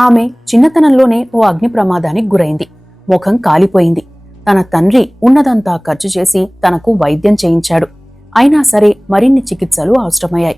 ఆమె చిన్నతనంలోనే ఓ అగ్ని ప్రమాదానికి గురైంది. ముఖం కాలిపోయింది. తన తండ్రి ఉన్నదంతా ఖర్చు చేసి తనకు వైద్యం చేయించాడు. అయినా సరే మరిన్ని చికిత్సలు అవసరమయ్యాయి.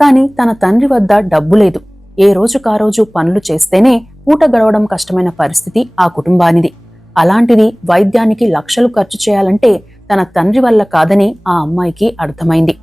కాని తన తండ్రి వద్ద డబ్బు లేదు. ఏ రోజు కారోజు పనులు చేస్తేనే పూట గడవడం కష్టమైన పరిస్థితి ఆ కుటుంబానిది. అలాంటిది వైద్యానికి లక్షలు ఖర్చు చేయాలంటే తన తండ్రి వల్ల కాదని ఆ అమ్మాయికి అర్థమైంది.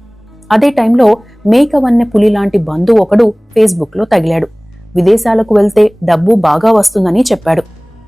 అదే టైంలో మేకవన్నె పులి లాంటి బంధువు ఒకడు ఫేస్బుక్లో తగిలాడు. విదేశాలకు వెళ్తే డబ్బు బాగా వస్తుందని చెప్పాడు.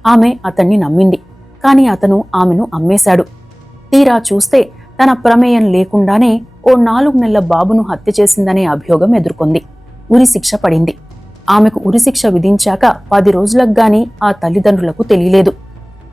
ఆమె అతన్ని నమ్మింది. కాని అతను ఆమెను అమ్మేశాడు. తీరా చూస్తే తన ప్రమేయం లేకుండానే ఓ నాలుగు నెలల బాబును హత్య చేసిందనే అభియోగం ఎదుర్కొంది. ఉరిశిక్ష పడింది. ఆమెకు ఉరిశిక్ష విధించాక పది రోజులకు గాని ఆ తల్లిదండ్రులకు తెలియలేదు.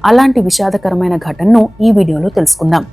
అలాంటి విషాదకరమైన ఘటనను ఈ వీడియోలో తెలుసుకుందాం.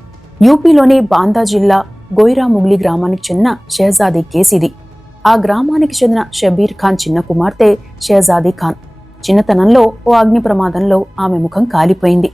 యూపీలోని బాందా జిల్లా గోయిరాముగ్లి గ్రామానికి చెందిన షెహజాదీ కేసు ఇది. ఆ గ్రామానికి చెందిన షబీర్ ఖాన్ చిన్న కుమార్తె షహజాదీ ఖాన్. చిన్నతనంలో ఓ అగ్ని ప్రమాదంలో ఆమె ముఖం కాలిపోయింది.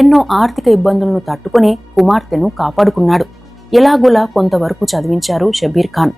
ఎన్నో ఆర్థిక ఇబ్బందులను తట్టుకుని కుమార్తెను కాపాడుకున్నాడు. ఎలాగోలా కొంతవరకు చదివించారు షబీర్ ఖాన్.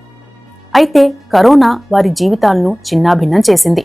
అయితే కరోనా వారి జీవితాలను చిన్నాభిన్నం చేసింది.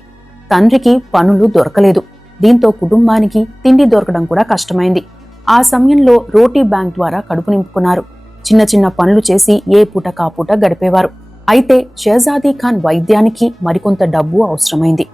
తండ్రికి పనులు దొరకలేదు. దీంతో కుటుంబానికి తిండి దొరకడం కూడా కష్టమైంది. ఆ సమయంలో రోటీ బ్యాంక్ ద్వారా కడుపు నింపుకున్నారు. చిన్న చిన్న పనులు చేసి ఏ పూట కాపూట గడిపేవారు. అయితే షహజాదీ ఖాన్ వైద్యానికి మరికొంత డబ్బు అవసరమైంది.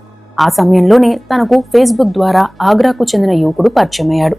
ఆ సమయంలోనే తనకు ఫేస్బుక్ ద్వారా ఆగ్రాకు చెందిన యువకుడు పరిచయమయ్యాడు.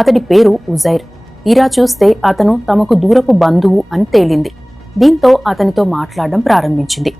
అతడి పేరు ఉజైర్. తీరా చూస్తే అతను తమకు దూరపు బంధువు అని తేలింది. దీంతో అతనితో మాట్లాడడం ప్రారంభించింది.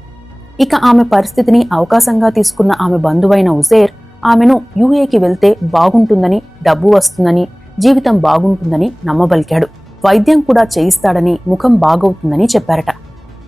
ఇక ఆమె పరిస్థితిని అవకాశంగా తీసుకున్న ఆమె బంధువైన ఉజైర్ ఆమెను యుఏకి వెళ్తే బాగుంటుందని డబ్బు వస్తుందని జీవితం బాగుంటుందని నమ్మబలికాడు. వైద్యం కూడా చేయిస్తాడని ముఖం బాగవుతుందని చెప్పారట.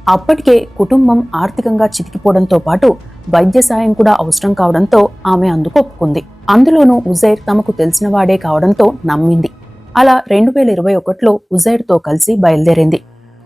అప్పటికే కుటుంబం ఆర్థికంగా చితికిపోవడంతో పాటు వైద్య సాయం కూడా అవసరం కావడంతో ఆమె అందుకు ఒప్పుకుంది. అందులోనూ ఉజైర్ తమకు తెలిసిన వాడే కావడంతో నమ్మింది. అలా రెండు వేల ఇరవై ఒకటిలో ఉజైర్తో కలిసి బయలుదేరింది.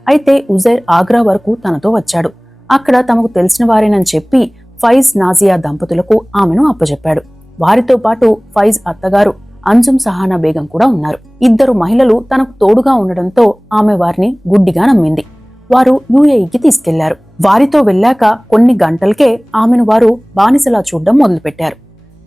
అయితే ఉజైర్ ఆగ్రా వరకు తనతో వచ్చాడు. అక్కడ తమకు తెలిసిన వారేనని చెప్పి ఫైజ్ నాజియా దంపతులకు ఆమెను అప్పచెప్పాడు వారితో పాటు ఫైజ్ అత్తగారు అంజుమ్ సహానా బేగం కూడా ఉన్నారు. ఇద్దరు మహిళలు తనకు తోడుగా ఉండడంతో ఆమె వారిని గుడ్డిగా నమ్మింది. వారు యుఏఈకి తీసుకెళ్ళారు. వారితో వెళ్ళాక కొన్ని గంటలకే ఆమెను వారు బానిసలా చూడడం మొదలుపెట్టారు.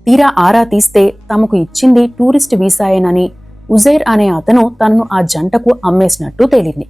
తీరా ఆరా తీస్తే తమకు ఇచ్చింది టూరిస్ట్ వీసాయేనని ఉజైర్ అనే అతను తనను ఆ జంటకు అమ్మేసినట్టు తేలింది.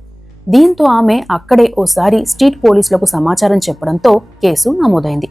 దీంతో ఆమె అక్కడే ఓసారి స్ట్రీట్ పోలీసులకు సమాచారం చెప్పడంతో కేసు నమోదైంది.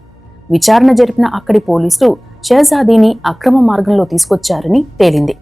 విచారణ జరిపిన అక్కడి పోలీసులు షెహజాదీని అక్రమ మార్గంలో తీసుకొచ్చారని తేలింది.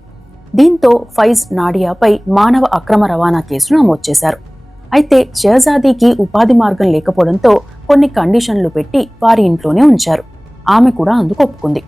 దీంతో ఫైజ్ నాడియాపై మానవ అక్రమ రవాణా కేసు నమోదు చేశారు. అయితే షహజాదీకి ఉపాధి మార్గం లేకపోవడంతో కొన్ని కండిషన్లు పెట్టి వారి ఇంట్లోనే ఉంచారు. ఆమె కూడా అందుకు ఒప్పుకుంది.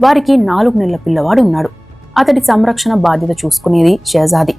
వారికి నాలుగు నెలల పిల్లవాడు ఉన్నాడు. అతడి సంరక్షణ బాధ్యత చూసుకునేది షహజాది.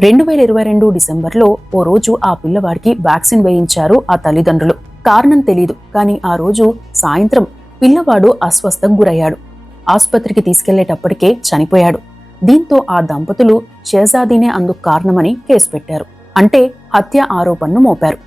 రెండు వేల ఇరవై రెండు డిసెంబర్లో ఓ రోజు ఆ పిల్లవాడికి వ్యాక్సిన్ వేయించారు ఆ తల్లిదండ్రులు. కారణం తెలియదు కానీ ఆ రోజు సాయంత్రం పిల్లవాడు అస్వస్థకు గురయ్యాడు. ఆసుపత్రికి తీసుకెళ్ళేటప్పటికే చనిపోయాడు. దీంతో ఆ దంపతులు షేజాదీనే అందుకు కారణమని కేసు పెట్టారు. అంటే హత్య ఆరోపణను మోపారు.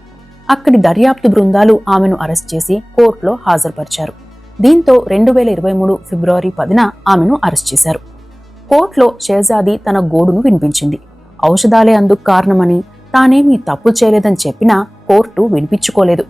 అక్కడి దర్యాప్తు బృందాలు ఆమెను అరెస్ట్ చేసి కోర్టులో హాజరుపరిచారు. దీంతో రెండు వేల ఇరవై మూడు ఫిబ్రవరి పదిన ఆమెను అరెస్ట్ చేశారు. కోర్టులో షేజాది తన గోడును వినిపించింది. ఔషధాలే అందుకు కారణమని తానేమీ తప్పు చేయలేదని చెప్పినా కోర్టు వినిపించుకోలేదు.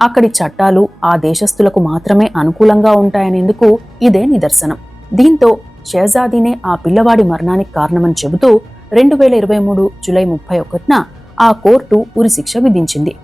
అక్కడి చట్టాలు ఆ దేశస్థులకు మాత్రమే అనుకూలంగా ఉంటాయనేందుకు ఇదే నిదర్శనం. దీంతో షేజాదీనే ఆ పిల్లవాడి మరణానికి కారణమని చెబుతూ రెండు వేల ఇరవై మూడు జులై ముప్పై ఒకటిన ఆ కోర్టు ఉరిశిక్ష విధించింది.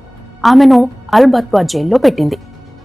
ఆమెను అల్బత్వా జైల్లో పెట్టింది.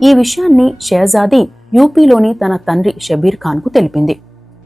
ఈ విషయాన్ని షేజాది యూపీలోని తన తండ్రి షబీర్ ఖాన్కు తెలిపింది.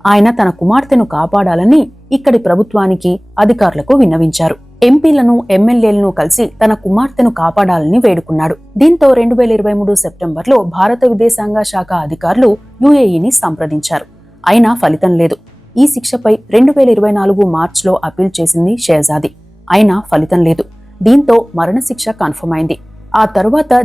ఆయన తన కుమార్తెను కాపాడాలని ఇక్కడి ప్రభుత్వానికి అధికారులకు విన్నవించారు. ఎంపీలను ఎమ్మెల్యేలను కలిసి తన కుమార్తెను కాపాడాలని వేడుకున్నాడు. దీంతో రెండు వేల ఇరవై మూడు సెప్టెంబర్లో భారత విదేశాంగ శాఖ అధికారులు యుఏఈని సంప్రదించారు. అయినా ఫలితం లేదు. ఈ శిక్షపై రెండు వేల ఇరవై నాలుగు మార్చిలో అప్పీల్ చేసింది షేజాది అయినా ఫలితం లేదు. దీంతో మరణశిక్ష కన్ఫర్మ్ అయింది ఆ తరువాత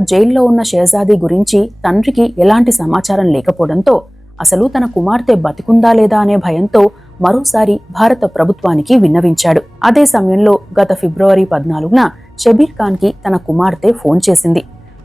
జైల్లో ఉన్న షేజాది గురించి తండ్రికి ఎలాంటి సమాచారం లేకపోవడంతో అసలు తన కుమార్తె బతికుందా లేదా అనే భయంతో మరోసారి భారత ప్రభుత్వానికి విన్నవించాడు. అదే సమయంలో గత ఫిబ్రవరి పద్నాలుగున షబీర్ ఖాన్కి తన కుమార్తె ఫోన్ చేసింది.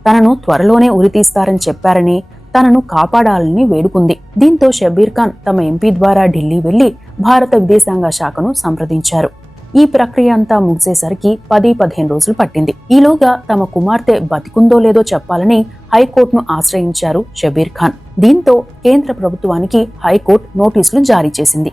తనను త్వరలోనే ఉరితీస్తారని చెప్పారని తనను కాపాడాలని వేడుకుంది. దీంతో షబీర్ ఖాన్ తమ ఎంపీ ద్వారా ఢిల్లీ వెళ్ళి భారత విదేశాంగ శాఖను సంప్రదించారు. ఈ ప్రక్రియ అంతా ముగిసేసరికి పది పదిహేను రోజులు పట్టింది. ఈలోగా తమ కుమార్తె బతికుందో లేదో చెప్పాలని హైకోర్టును ఆశ్రయించారు షబీర్ ఖాన్. దీంతో కేంద్ర ప్రభుత్వానికి హైకోర్టు నోటీసులు జారీ చేసింది.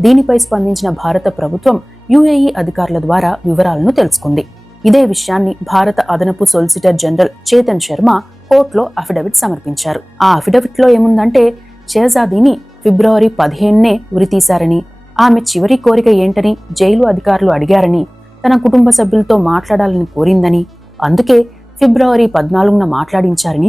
దీనిపై స్పందించిన భారత ప్రభుత్వం యుఏఈ అధికారుల ద్వారా వివరాలను తెలుసుకుంది. ఇదే విషయాన్ని భారత అదనపు సొలిసిటర్ జనరల్ చేతన్ శర్మ కోర్టులో అఫిడవిట్ సమర్పించారు. ఆ అఫిడవిట్లో ఏముందంటే షెహజాదీని ఫిబ్రవరి పదిహేనునే ఉరితీశారని ఆమె చివరి కోరిక ఏంటని జైలు అధికారులు అడిగారని తన కుటుంబ సభ్యులతో మాట్లాడాలని కోరిందని అందుకే ఫిబ్రవరి పద్నాలుగున మాట్లాడించారని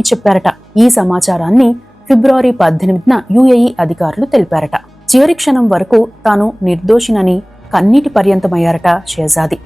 చెప్పారట. ఈ సమాచారాన్ని ఫిబ్రవరి పద్దెనిమిదిన యుఏఈ అధికారులు తెలిపారట. చివరి క్షణం వరకు తాను నిర్దోషినని కన్నీటి పర్యంతమయ్యారట షేజాది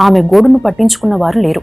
ఆమె గోడును పట్టించుకున్న వారు లేరు.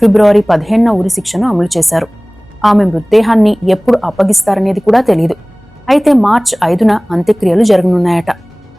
ఫిబ్రవరి పదిహేనున ఉరి శిక్షను అమలు చేశారు. ఆమె మృతదేహాన్ని ఎప్పుడు అప్పగిస్తారనేది కూడా తెలియదు అయితే మార్చ్ ఐదున అంత్యక్రియలు జరగనున్నాయట.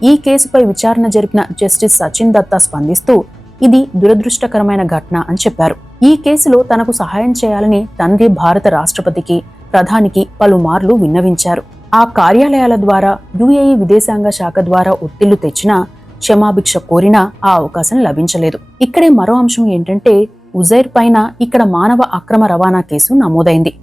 ఈ కేసుపై విచారణ జరిపిన జస్టిస్ సచిన్ దత్తా స్పందిస్తూ ఇది దురదృష్టకరమైన ఘటన అని చెప్పారు. ఈ కేసులో తనకు సహాయం చేయాలని తండ్రి భారత రాష్ట్రపతికి ప్రధానికి పలుమార్లు విన్నవించారు. ఆ కార్యాలయాల ద్వారా యుఏఈ విదేశాంగ శాఖ ద్వారా ఒత్తిళ్ళు తెచ్చినా క్షమాభిక్ష కోరినా ఆ అవకాశం లభించలేదు. ఇక్కడే మరో అంశం ఏంటంటే ఉజైర్ పైన ఇక్కడ మానవ అక్రమ రవాణా కేసు నమోదైంది.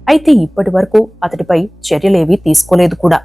అయితే ఇప్పటి వరకు అతడిపై చర్యలేవీ తీసుకోలేదు కూడా.